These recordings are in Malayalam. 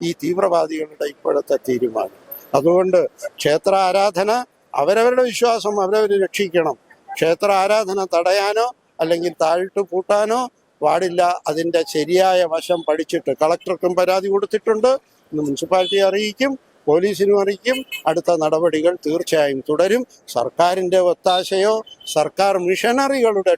ഈ തീവ്രവാദികളുടെ ഇപ്പോഴത്തെ തീരുമാനം. അതുകൊണ്ട് ക്ഷേത്ര ആരാധന അവരവരുടെ വിശ്വാസം അവരവർ രക്ഷിക്കണം. ക്ഷേത്ര ആരാധന തടയാനോ അല്ലെങ്കിൽ താഴിട്ട് പൂട്ടാനോ പാടില്ല. അതിന്റെ ശരിയായ വശം പഠിച്ചിട്ട് കളക്ടർക്കും പരാതി കൊടുത്തിട്ടുണ്ട്. ഇന്ന് മുനിസിപ്പാലിറ്റി അറിയിക്കും പോലീസിനും അറിയിക്കും. അടുത്ത നടപടികൾ തീർച്ചയായും തുടരും. സർക്കാരിന്റെ ഒത്താശയോ സർക്കാർ മിഷനറികളുടെ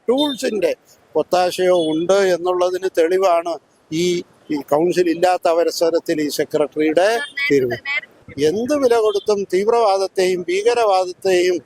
ടൂൾസിന്റെ ഒത്താശയോ ഉണ്ട് എന്നുള്ളതിന് തെളിവാണ് ഈ ഈ കൗൺസിൽ ഇല്ലാത്ത അവസരത്തിൽ ഈ സെക്രട്ടറിയുടെ തീരുമാനം എന്ത് വില കൊടുത്തും തീവ്രവാദത്തെയും ഭീകരവാദത്തെയും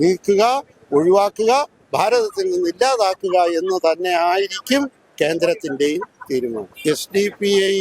നീക്കുക ഒഴിവാക്കുക ഭാരതത്തിൽ നിന്ന് ഇല്ലാതാക്കുക എന്ന് തന്നെ ആയിരിക്കും കേന്ദ്രത്തിന്റെയും തീരുമാനം. എസ് ഡി പി ഐ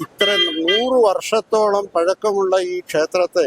ഇത്ര നൂറ് വർഷത്തോളം പഴക്കമുള്ള ഈ ക്ഷേത്രത്തെ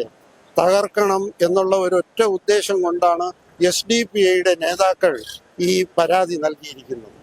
തകർക്കണം എന്നുള്ള ഒരു ഒറ്റ ഉദ്ദേശം കൊണ്ടാണ് എസ് ഡി പി ഐയുടെ നേതാക്കൾ ഈ പരാതി നൽകിയിരിക്കുന്നത്.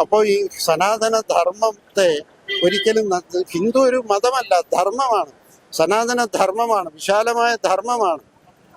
അപ്പോൾ ഈ സനാതന ധർമ്മത്തെ ഒരിക്കലും ഹിന്ദു ഒരു മതമല്ല ധർമ്മമാണ്. സനാതന ധർമ്മമാണ് വിശാലമായ ധർമ്മമാണ്.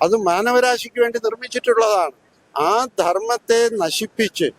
അത് മാനവരാശിക്ക് വേണ്ടി നിർമ്മിച്ചിട്ടുള്ളതാണ്. ആ ധർമ്മത്തെ നശിപ്പിച്ച്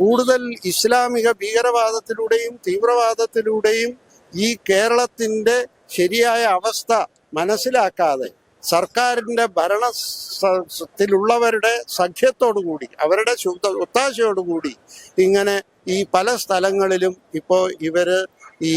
കൂടുതൽ ഇസ്ലാമിക ഭീകരവാദത്തിലൂടെയും തീവ്രവാദത്തിലൂടെയും ഈ കേരളത്തിന്റെ ശരിയായ അവസ്ഥ മനസ്സിലാക്കാതെ സർക്കാരിന്റെ ഭരണത്തിലുള്ളവരുടെ സഖ്യത്തോടുകൂടി അവരുടെ ശുദ്ധ ഒത്താശയോടുകൂടി ഇങ്ങനെ ഈ പല സ്ഥലങ്ങളിലും ഇപ്പോൾ ഇവർ ഈ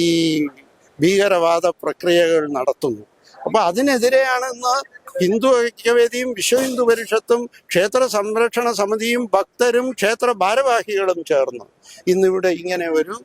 ഭീകരവാദ പ്രക്രിയകൾ നടത്തുന്നു. അപ്പൊ അതിനെതിരെയാണ് ഇന്ന് ഹിന്ദു ഐക്യവേദിയും വിശ്വ ഹിന്ദു പരിഷത്തും ക്ഷേത്ര സംരക്ഷണ സമിതിയും ഭക്തരും ക്ഷേത്ര ഭാരവാഹികളും ചേർന്ന് ഇന്നിവിടെ ഇങ്ങനെ ഒരു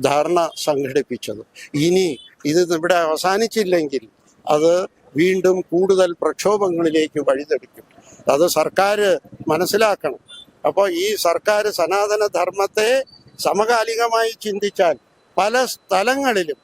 ധാരണ സംഘടിപ്പിച്ചത്. ഇനി ഇത് ഇവിടെ അവസാനിച്ചില്ലെങ്കിൽ അത് വീണ്ടും കൂടുതൽ പ്രക്ഷോഭങ്ങളിലേക്ക് വഴിതെളിക്കും. അത് സർക്കാർ മനസ്സിലാക്കണം. അപ്പോൾ ഈ സർക്കാർ സനാതന ധർമ്മത്തെ സമകാലികമായി ചിന്തിച്ചാൽ പല സ്ഥലങ്ങളിലും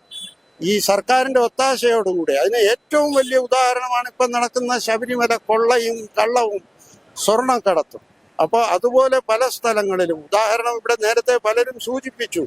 ഈ സർക്കാരിന്റെ ഒത്താശയോടുകൂടി അതിന് ഏറ്റവും വലിയ ഉദാഹരണമാണ് ഇപ്പം നടക്കുന്ന ശബരിമല കൊള്ളയും കള്ളവും സ്വർണക്കടത്തും അപ്പോൾ അതുപോലെ പല സ്ഥലങ്ങളിലും ഉദാഹരണം ഇവിടെ നേരത്തെ പലരും സൂചിപ്പിച്ചു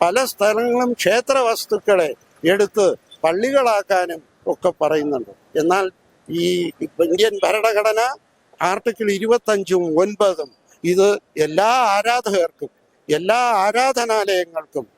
പല സ്ഥലങ്ങളും ക്ഷേത്ര വസ്തുക്കളെ എടുത്ത് പള്ളികളാക്കാനും ഒക്കെ പറയുന്നുണ്ട്. എന്നാൽ ഈ ഇന്ത്യൻ ഭരണഘടന ആർട്ടിക്കിൾ ഇരുപത്തഞ്ചും ഒൻപതും ഇത് എല്ലാ ആരാധകർക്കും എല്ലാ ആരാധനാലയങ്ങൾക്കും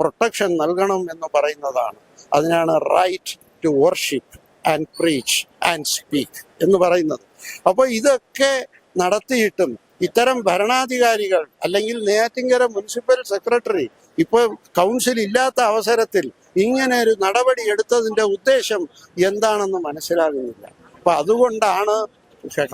പ്രൊട്ടക്ഷൻ നൽകണം എന്ന് പറയുന്നതാണ്. അതിനാണ് right to worship and preach and speak എന്ന് പറയുന്നത്. അപ്പോൾ ഇതൊക്കെ നടത്തിയിട്ടും ഇത്തരം ഭരണാധികാരികൾ അല്ലെങ്കിൽ നെയ്യാറ്റിങ്കര മുനിസിപ്പൽ സെക്രട്ടറി ഇപ്പോൾ കൗൺസിൽ ഇല്ലാത്ത അവസരത്തിൽ ഇങ്ങനെ ഒരു നടപടി എടുത്തതിന്റെ ഉദ്ദേശം എന്താണെന്ന് മനസ്സിലാകുന്നില്ല. അപ്പൊ അതുകൊണ്ടാണ്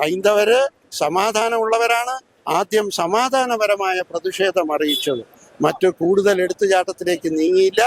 ഹൈന്ദവര് സമാധാനമുള്ളവരാണ്. ആദ്യം സമാധാനപരമായ പ്രതിഷേധം അറിയിച്ചത്. മറ്റു കൂടുതൽ എടുത്തുചാട്ടത്തിലേക്ക് നീങ്ങിയില്ല.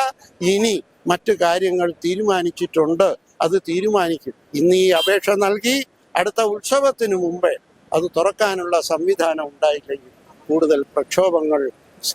ഇനി മറ്റു കാര്യങ്ങൾ തീരുമാനിച്ചിട്ടുണ്ട്. അത് തീരുമാനിക്കും. ഇന്ന് ഈ അപേക്ഷ നൽകി അടുത്ത ഉത്സവത്തിന് മുമ്പേ അത് തുറക്കാനുള്ള സംവിധാനം ഉണ്ടായില്ലെങ്കിൽ കൂടുതൽ പ്രക്ഷോഭങ്ങൾ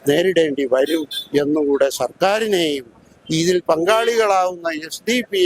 നേരിടേണ്ടി വരും എന്നുകൂടെ സർക്കാരിനെയും ഇതിൽ പങ്കാളികളാവുന്ന എസ് ഡി പി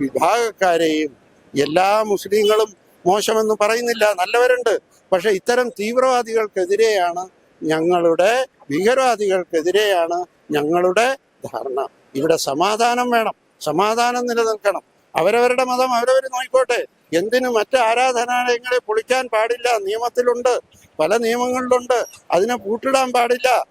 വിഭാഗക്കാരെയും എല്ലാ മുസ്ലിങ്ങളും മോശമെന്ന് പറയുന്നില്ല. നല്ലവരുണ്ട്. പക്ഷെ ഇത്തരം തീവ്രവാദികൾക്കെതിരെയാണ് ഞങ്ങളുടെ ഭീകരവാദികൾക്കെതിരെയാണ് ഞങ്ങളുടെ ധാരണ ഇവിടെ സമാധാനം വേണം. സമാധാനം നിലനിൽക്കണം. അവരവരുടെ മതം അവരവർ നോയിക്കോട്ടെ എന്തിനു മറ്റ് ആരാധനാലയങ്ങളെ പൊളിക്കാൻ പാടില്ല? നിയമത്തിലുണ്ട്. പല നിയമങ്ങളിലുണ്ട്. അതിനെ പൂട്ടിടാൻ പാടില്ല.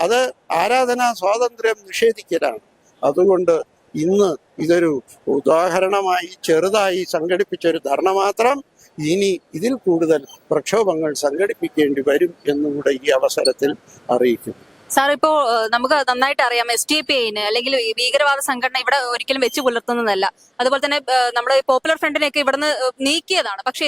അത് ആരാധനാ സ്വാതന്ത്ര്യം നിഷേധിക്കലാണ്. അതുകൊണ്ട് ഇന്ന് ഇതൊരു ഉദാഹരണമായി ചെറുതായി സംഘടിപ്പിച്ച ഒരു ധർണ മാത്രം ഇനി ഇതിൽ കൂടുതൽ പ്രക്ഷോഭങ്ങൾ സംഘടിപ്പിക്കേണ്ടി വരും എന്നുകൂടെ ഈ അവസരത്തിൽ അറിയിക്കും സാർ ഇപ്പോ നമുക്ക് നന്നായിട്ട് അറിയാം എസ് ടി പി ഐന് അല്ലെങ്കിൽ ഭീകരവാദ സംഘടന ഇവിടെ ഒരിക്കലും വെച്ച് പുലർത്തുന്നതല്ല. അതുപോലെ തന്നെ നമ്മുടെ പോപ്പുലർ ഫ്രണ്ടിനെയൊക്കെ ഇവിടുന്ന് നീക്കിയതാണ്. പക്ഷെ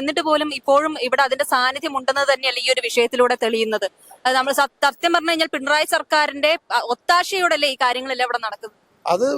എന്നിട്ട് പോലും ഇപ്പോഴും ഇവിടെ അതിന്റെ സാന്നിധ്യം ഉണ്ടെന്ന് തന്നെയല്ല ഈ ഒരു വിഷയത്തിലൂടെ തെളിയുന്നത്. നമ്മൾ സത്യം പറഞ്ഞു കഴിഞ്ഞാൽ പിണറായി സർക്കാരിന്റെ ഒത്താശയോടെ ഒത്താശയോടല്ലേ ഈ കാര്യങ്ങളെല്ലാം ഇവിടെ നടക്കുന്നത്? അത്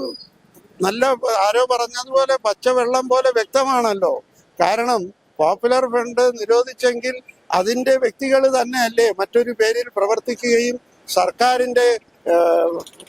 നല്ല ആരോ പറഞ്ഞതുപോലെ പച്ചവെള്ളം പോലെ വ്യക്തമാണല്ലോ. കാരണം പോപ്പുലർ ഫ്രണ്ട് നിരോധിച്ചെങ്കിൽ അതിന്റെ വ്യക്തികൾ തന്നെയല്ലേ മറ്റൊരു പേരിൽ പ്രവർത്തിക്കുകയും സർക്കാരിന്റെ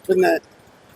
പിന്നെ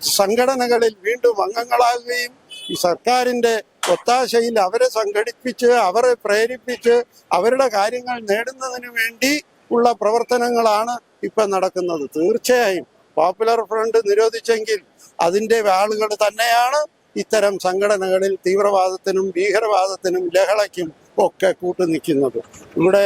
സംഘടനകളിൽ വീണ്ടും അംഗങ്ങളാകുകയും ഈ സർക്കാരിന്റെ ഒത്താശയിൽ അവരെ സംഘടിപ്പിച്ച് അവരെ പ്രേരിപ്പിച്ച് അവരുടെ കാര്യങ്ങൾ നേടുന്നതിന് വേണ്ടി ഉള്ള പ്രവർത്തനങ്ങളാണ് ഇപ്പൊ നടക്കുന്നത്. തീർച്ചയായും പോപ്പുലർ ഫ്രണ്ട് നിരോധിച്ചെങ്കിൽ അതിന്റെ ആളുകൾ തന്നെയാണ് ഇത്തരം സംഘടനകളിൽ തീവ്രവാദത്തിനും ഭീകരവാദത്തിനും ലഹളയ്ക്കും ഒക്കെ കൂട്ടുനിൽക്കുന്നത്. ഇവിടെ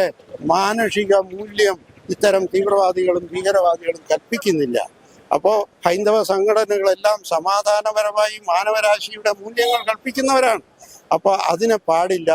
മാനുഷിക മൂല്യം ഇത്തരം തീവ്രവാദികളും ഭീകരവാദികളും കൽപ്പിക്കുന്നില്ല. അപ്പോൾ ഹൈന്ദവ സംഘടനകളെല്ലാം സമാധാനപരമായി മാനവരാശിയുടെ മൂല്യങ്ങൾ കൽപ്പിക്കുന്നവരാണ്. അപ്പോൾ അതിനെ പാടില്ല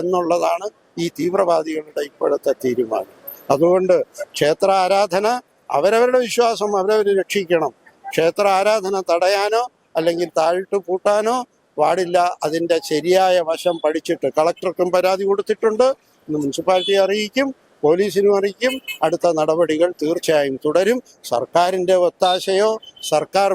എന്നുള്ളതാണ് ഈ തീവ്രവാദികളുടെ ഇപ്പോഴത്തെ തീരുമാനം. അതുകൊണ്ട് ക്ഷേത്ര ആരാധന അവരവരുടെ വിശ്വാസം അവരവർ രക്ഷിക്കണം. ക്ഷേത്ര ആരാധന തടയാനോ അല്ലെങ്കിൽ താഴിട്ട് പൂട്ടാനോ പാടില്ല. അതിന്റെ ശരിയായ വശം പഠിച്ചിട്ട് കളക്ടർക്കും പരാതി കൊടുത്തിട്ടുണ്ട്. മുനിസിപ്പാലിറ്റി അറിയിക്കും. പോലീസിനും അറിയിക്കും അടുത്ത നടപടികൾ തീർച്ചയായും തുടരും. സർക്കാരിന്റെ ഒത്താശയോ സർക്കാർ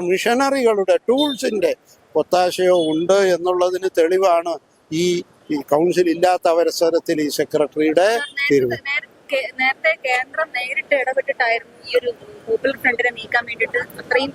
മിഷനറികളുടെ ടൂൾസിന്റെ ഒത്താശയോ ഉണ്ട് എന്നുള്ളതിന് തെളിവാണ് ഈ കൗൺസിൽ ഇല്ലാത്ത അവസരത്തിൽ ഈ സെക്രട്ടറിയുടെ തീരുമാനം. നേരത്തെ കേന്ദ്രം നേരിട്ട് ഇടപെട്ടിട്ടായിരുന്നു ഈ ഒരു പോപ്പുലർ ഫ്രണ്ടിനെ നീക്കാൻ വേണ്ടിയിട്ട് അത്രയും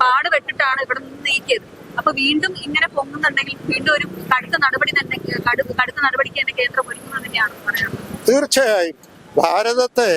പാടുപെട്ടിട്ടാണ് ഇവിടെ നിന്ന് നീക്കിയത്. അപ്പൊ വീണ്ടും ഇങ്ങനെ പൊങ്ങുന്നുണ്ടെങ്കിൽ വീണ്ടും ഒരു കടുത്ത നടപടി തന്നെ കടു- കടുത്ത നടപടിക്ക് തന്നെ കേന്ദ്രം ഒരുങ്ങുന്നത് തന്നെയാണ് പറയാനുള്ളത്. തീർച്ചയായും ഭാരതത്തെ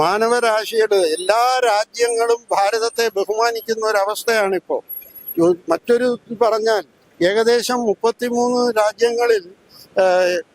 മാനവരാശിയുടെ എല്ലാ രാജ്യങ്ങളും ഭാരതത്തെ ബഹുമാനിക്കുന്ന ഒരവസ്ഥയാണ് ഇപ്പോൾ മറ്റൊരു പറഞ്ഞാൽ ഏകദേശം മുപ്പത്തിമൂന്ന് രാജ്യങ്ങളിൽ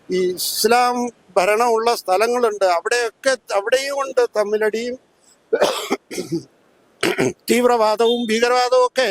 ഇസ്ലാം ഭരണമുള്ള സ്ഥലങ്ങളുണ്ട്. അവിടെയൊക്കെ അവിടെയും ഉണ്ട് തമ്മിലടിയും തീവ്രവാദവും ഭീകരവാദവും ഒക്കെ.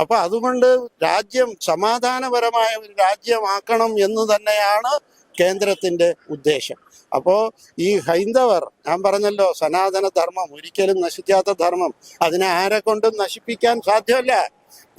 അപ്പൊ അതുകൊണ്ട് രാജ്യം സമാധാനപരമായ ഒരു രാജ്യമാക്കണം എന്ന് തന്നെയാണ് കേന്ദ്രത്തിന്റെ ഉദ്ദേശം. അപ്പോ ഈ ഹൈന്ദവർ ഞാൻ പറഞ്ഞല്ലോ സനാതന ധർമ്മം ഒരിക്കലും നശിക്കാത്ത ധർമ്മം. അതിനെ ആരെ കൊണ്ടും നശിപ്പിക്കാൻ സാധ്യമല്ല.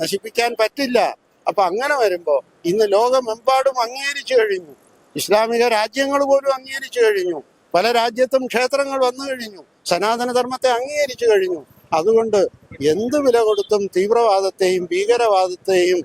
നശിപ്പിക്കാൻ പറ്റില്ല. അപ്പൊ അങ്ങനെ വരുമ്പോ ഇന്ന് ലോകമെമ്പാടും അംഗീകരിച്ചു കഴിഞ്ഞു. ഇസ്ലാമിക രാജ്യങ്ങൾ പോലും അംഗീകരിച്ചു കഴിഞ്ഞു. പല രാജ്യത്തും ക്ഷേത്രങ്ങൾ വന്നു കഴിഞ്ഞു. സനാതനധർമ്മത്തെ അംഗീകരിച്ചു കഴിഞ്ഞു. അതുകൊണ്ട് എന്ത് വില കൊടുത്തും തീവ്രവാദത്തെയും ഭീകരവാദത്തെയും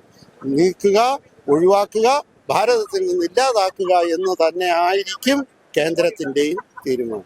നീക്കുക ഒഴിവാക്കുക ഭാരതത്തിൽ നിന്ന് ഇല്ലാതാക്കുക എന്ന് തന്നെ ആയിരിക്കും കേന്ദ്രത്തിന്റെയും തീരുമാനം.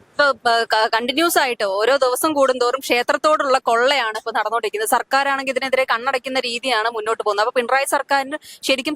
കണ്ടിന്യൂസ് ആയിട്ട് ഓരോ ദിവസം കൂടുന്തോറും ക്ഷേത്രത്തോടുള്ള കൊള്ളയാണ് ഇപ്പൊ നടന്നുകൊണ്ടിരിക്കുന്നത്. സർക്കാരാണെങ്കിൽ ഇതിനെതിരെ കണ്ണടയ്ക്കുന്ന രീതിയാണ് മുന്നോട്ട് പോകുന്നത്. അപ്പൊ പിണറായി സർക്കാരിന് ശരിക്കും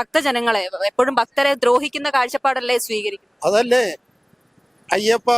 ഭക്തജനങ്ങളെ എപ്പോഴും ഭക്തരെ ദ്രോഹിക്കുന്ന കാഴ്ചപ്പാടല്ലേ സ്വീകരിക്കും അതല്ലേ. അയ്യപ്പ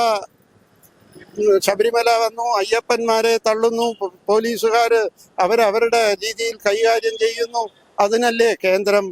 ശബരിമല വന്നു അയ്യപ്പന്മാരെ തള്ളുന്നു പോലീസുകാര് അവരവരുടെ രീതിയിൽ കൈകാര്യം ചെയ്യുന്നു. അതിനല്ലേ കേന്ദ്രം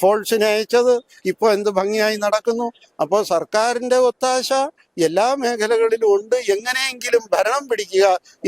ഫോഴ്സിനെ അയച്ചത് ഇപ്പോൾ എന്ത് ഭംഗിയായി നടക്കുന്നു? അപ്പോൾ സർക്കാരിന്റെ ഒത്താശ എല്ലാ മേഖലകളിലും ഉണ്ട്. എങ്ങനെയെങ്കിലും ഭരണം പിടിക്കുക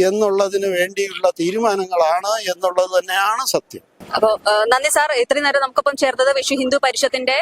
എന്നുള്ളതിന് വേണ്ടിയുള്ള തീരുമാനങ്ങളാണ് എന്നുള്ളത് തന്നെയാണ് സത്യം. അപ്പോ നന്ദി സാർ. ഇത്രയും നേരം നമുക്കൊപ്പം ചേർത്തത് വിശ്വ ഹിന്ദു പരിഷത്തിന്റെ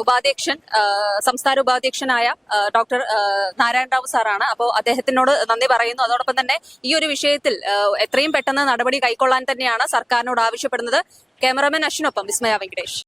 ഉപാധ്യക്ഷൻ സംസ്ഥാന ഉപാധ്യക്ഷനായ ഡോക്ടർ നാരായണ റാവു സാറാണ്. അപ്പോൾ അദ്ദേഹത്തിനോട് നന്ദി പറയുന്നു. അതോടൊപ്പം തന്നെ ഈ ഒരു വിഷയത്തിൽ എത്രയും പെട്ടെന്ന് നടപടി കൈക്കൊള്ളാൻ തന്നെയാണ് സർക്കാരിനോട് ആവശ്യപ്പെടുന്നത്. ക്യാമറാമാൻ അശ്വിനൊപ്പം വിസ്മയ വെങ്കടേഷ്.